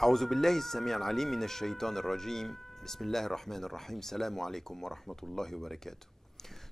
أعوذ بالله السميع العليم من الشيطان الرجيم بسم الله الرحمن الرحيم Salam alaikum wa rahmatullahi wa barakatuh.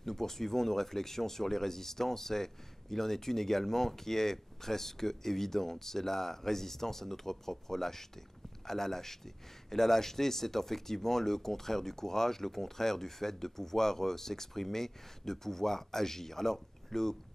Nous poursuivons nos réflexions sur les résistances et il en est une également qui est presque évidente, c'est la résistance à notre propre lâcheté, à la lâcheté. Et la lâcheté, c'est effectivement le contraire du courage, le contraire du fait de pouvoir euh, s'exprimer, de pouvoir agir. Alors,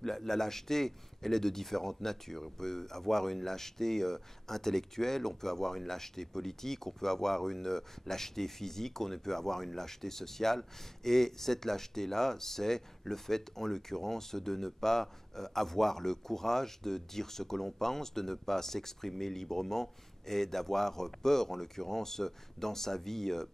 la lâcheté, elle est de différentes natures. On peut avoir une lâcheté euh, intellectuelle, on peut avoir une lâcheté politique, on peut avoir une euh, lâcheté physique, on peut avoir une lâcheté sociale. Et cette lâcheté-là, c'est le fait, en l'occurrence, de ne pas euh, avoir le courage de dire ce que l'on pense, de ne pas s'exprimer librement et d'avoir peur, en l'occurrence, dans sa vie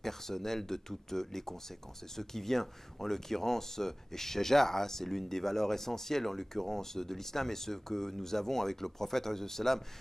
personnelle de toutes les conséquences. Et ce qui vient, en l'occurrence, et shaja'a, c'est l'une des valeurs essentielles, en l'occurrence, de l'islam, et ce que nous avons avec le prophète,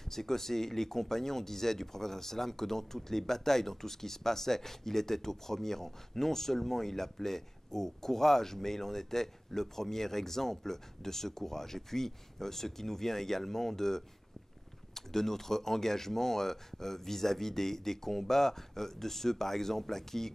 c'est que les compagnons disaient du prophète, que dans toutes les batailles, dans tout ce qui se passait, il était au premier rang. Non seulement il appelait au courage, mais il en était le premier exemple de ce courage. Et puis, euh, ce qui nous vient également de, de notre engagement euh, euh, vis-à-vis des, combats, euh, de ceux par exemple à qui,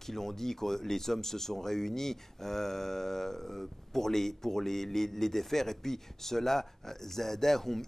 qui l'on dit que les hommes se sont réunis pour, les, pour les, les- défaire, et puis cela, zadahum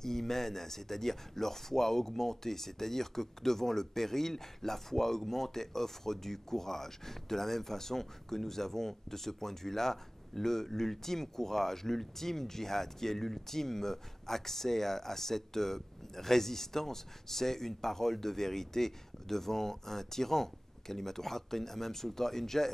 c'est-à-dire leur foi a augmenté, c'est-à-dire que devant le péril, la foi augmente et offre du courage. De la même façon que nous avons de ce point de vue-là l'ultime courage, l'ultime djihad, qui est l'ultime accès à, cette euh, résistance, c'est une parole de vérité devant un tyran.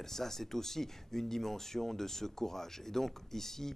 Ça, c'est aussi une dimension de ce courage. Et donc, ici,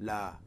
la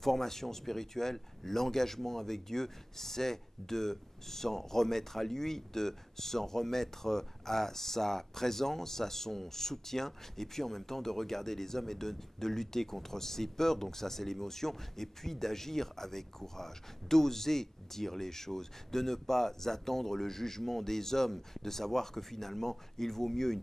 formation spirituelle, l'engagement avec Dieu, c'est de s'en remettre à lui, de s'en remettre à sa présence, à son soutien, et puis en même temps de regarder les hommes et de, de lutter contre ses peurs, donc ça c'est l'émotion, et puis d'agir avec courage, d'oser dire les choses, de ne pas attendre le jugement des hommes, de savoir que finalement il vaut mieux une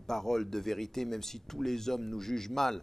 parole de vérité, même si tous les hommes nous jugent mal,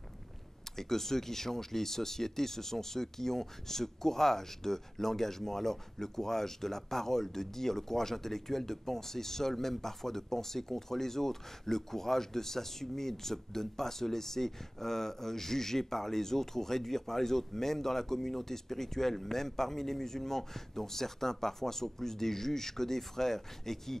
et que ceux qui changent les sociétés, ce sont ceux qui ont ce courage de l'engagement. Alors le courage de la parole, de dire, le courage intellectuel de penser seul, même parfois de penser contre les autres, le courage de s'assumer, de, ne pas se laisser euh, euh, juger par les autres ou réduire par les autres, même dans la communauté spirituelle, même parmi les musulmans, dont certains parfois sont plus des juges que des frères, et qui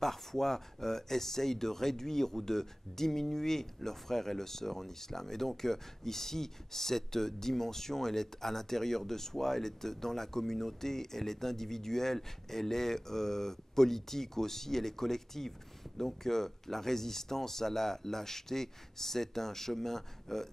parfois euh, essayent de réduire ou de diminuer leurs frères et leurs sœurs en islam. Et donc euh, ici, cette dimension, elle est à l'intérieur de soi, elle est dans la communauté, elle est individuelle, elle est euh, politique aussi, elle est collective. Donc la résistance à la lâcheté, c'est un chemin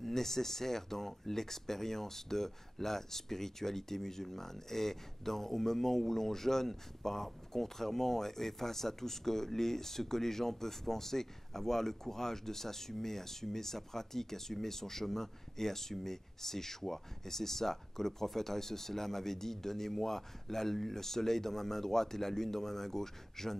nécessaire dans l'expérience de la spiritualité musulmane. Et au moment où l'on jeûne, par- contrairement et, face à tout ce que, les, ce que les gens peuvent penser, avoir le courage de s'assumer, assumer sa pratique, assumer son chemin et assumer ses choix. Et c'est ça que le prophète avait dit, donnez-moi le soleil dans ma main droite et la lune dans ma main gauche, je ne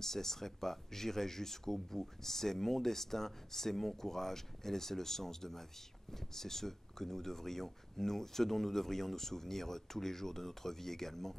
cesserai pas, j'irai jusqu'au bout. C'est mon destin, c'est mon courage et c'est le sens de ma vie. C'est ce que nous devrions, nous, ce dont nous devrions nous souvenir euh, tous les jours de notre vie également.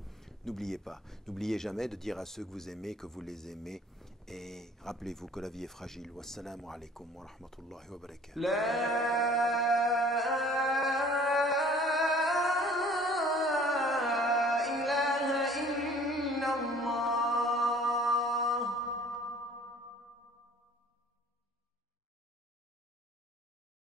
N'oubliez pas, n'oubliez jamais de dire à ceux que vous aimez que vous les aimez. Et rappelez-vous que la vie est fragile. Wassalamu alaikum wa rahmatullahi wa barakatuh.